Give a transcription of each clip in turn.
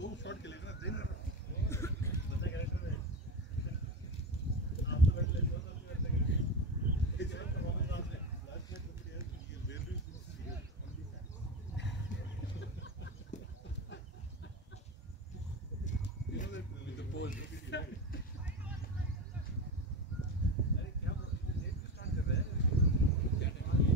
दो शॉट के ना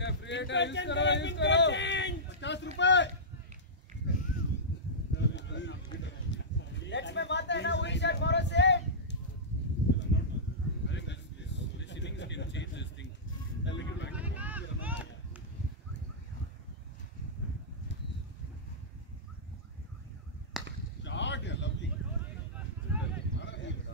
फ्री हिट है यूज़ करो यूज़ करो पचास रुपए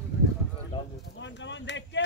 कमान कमान देख के।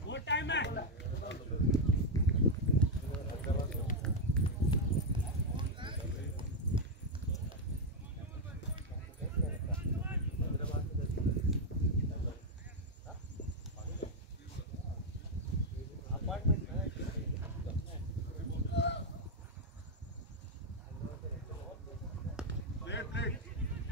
बहुत टाइम है।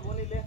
फ़ोन पड़ो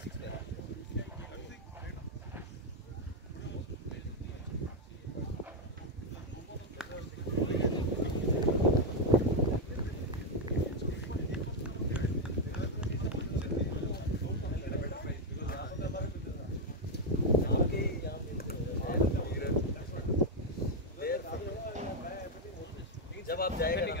जब आप जाएगा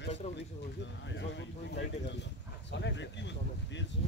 बेटर ऑफ़ दिस इज़ थोड़ी सी थोड़ी लाइट है सॉलिड डेढ़ सौ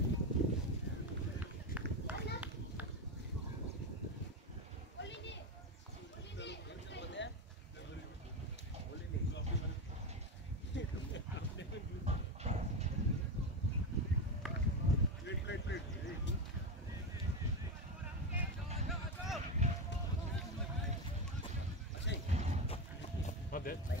it.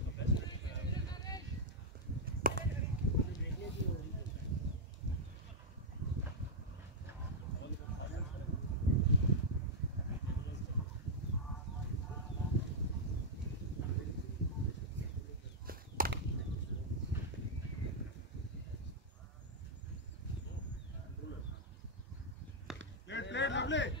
Play, play.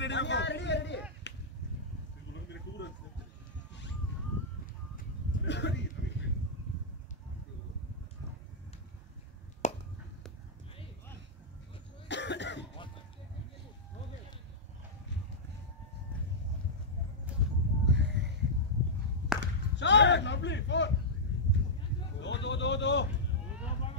ready, ready, go.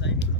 Side,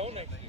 donate.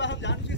बार हम जान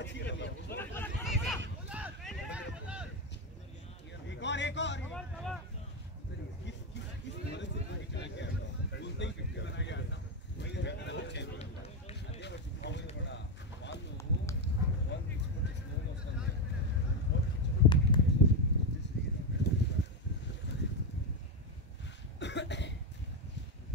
एक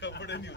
ಕಂಪಡನಿ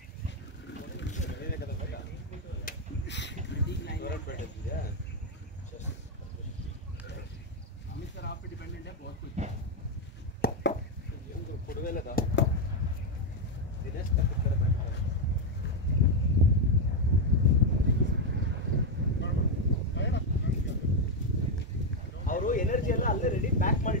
ಎನರ್ಜಿ ಎಲ್ಲ ಅಲ್ಲೇ ರೆಡಿ ಪ್ಯಾಕ್ ಮಾಡಿ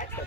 Thank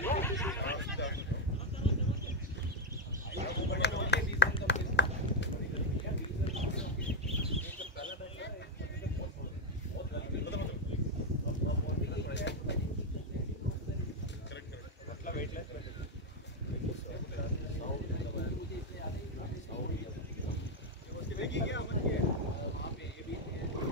you.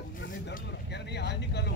नहीं आज नहीं कल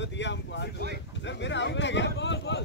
तो दिया हमको सर, मेरा आउट है क्या बोल बोल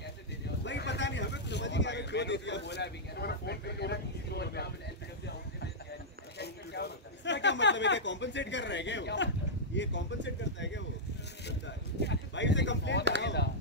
कैसे दे पता नहीं, हमें तो समझ नहीं आया क्यों दे दिया। बोला क्या मतलब है? क्या कॉम्पनसेट कर रहा है क्या वो? ये कॉम्पनसेट करता है क्या वो? भाई से कंप्लेंट कराओ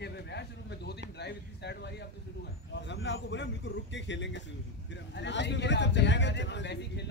खेल रहे थे यार शुरू में दो दिन ड्राइव इतनी साइड मारी तो शुरू में हमने आपको बोला बिल्कुल रुक के खेलेंगे शुरू फिर लास्ट में वैसे ही खेल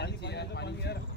पानी चाहिए पानी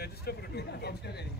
registered for a tournament.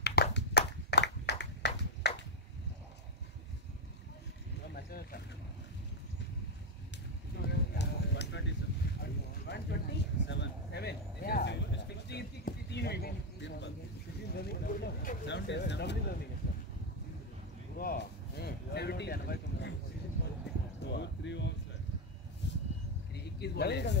japonés.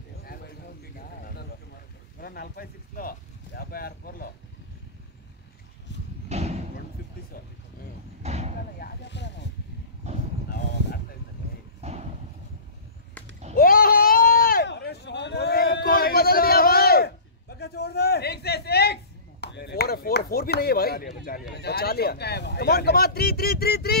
Four भी नहीं है भाई। बचा लिया come on come on three three three three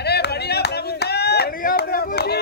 अरे बढ़िया प्रभु बढ़िया प्रभु जी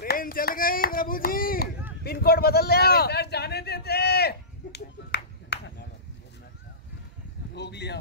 ट्रेन चल गई। प्रभु जी पिन कोड बदल लिया जाने देते। लिया।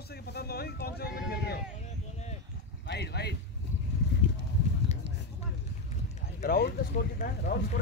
उससे पता लगाओ कौन से ओवर खेल रहे हो? वाइड वाइड राहुल का स्कोर कितना है? Rahul score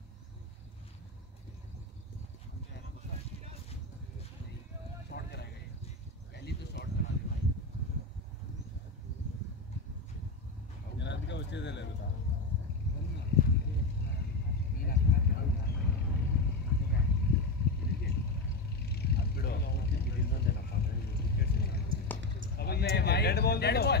dead ball dead ball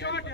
short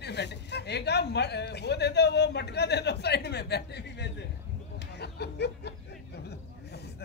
बैठे बैठे। एक आप वो दे दो वो मटका दे दो साइड में बैठे भी वैसे।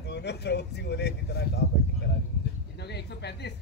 दोनों पड़ोसी बोले इतना काम बैटिंग करा दी मुझे। इन्होंने 135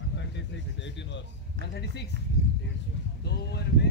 136 18 ओवर्स 136 150 दो ओवर में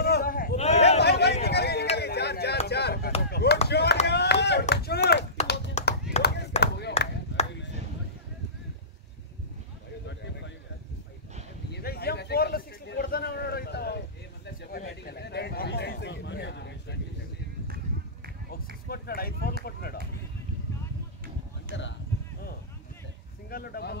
ಆಗಲ್ಲ ಡಬಲ್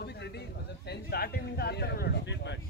ಸ್ಟಾರ್ಟಿಂಗ್ ಹಿಂಗೆ ಆಡ್ತಾರೆ ನೋಡು ಸ್ಟ್ರೀಟ್ ಬ್ಯಾಟ್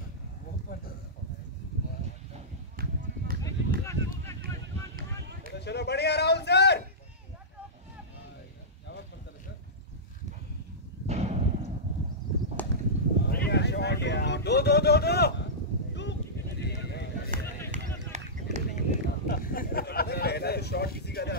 चलो बढ़िया राहुल सर ಯಾವಾಗ ಬರ್ತಾರೆ ಸರ್ बढ़िया शॉट यार दो दो दो दो शॉट किसी का था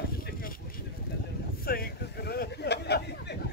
सही कर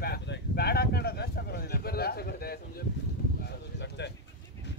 ಬ್ಯಾಡ್ ಹಾಕೊಂಡ ನಷ್ಟ करो एक बार लक्ष्य करता है समझो सकता है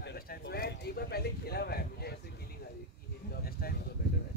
नेक्स्ट टाइम मैं एक बार पहले खेला हुआ है मुझे ऐसे फीलिंग आ रही है कि नेक्स्ट टाइम तो बेटर है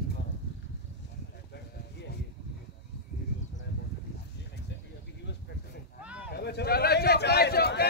चलो चौका। चौका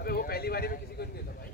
अबे वो पहली बारी में किसी को नहीं देता भाई।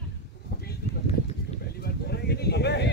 पहली बार अबे